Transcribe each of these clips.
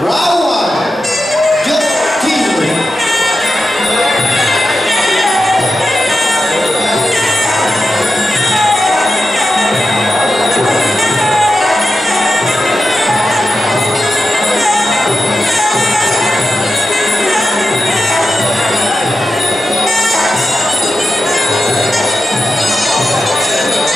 Round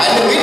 And